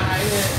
I, I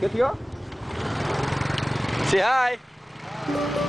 Good to go? Say hi. hi.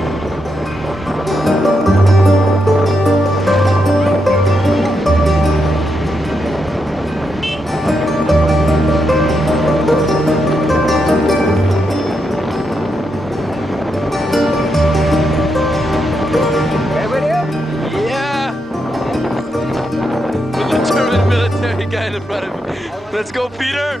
in front of me. Let's go, Peter!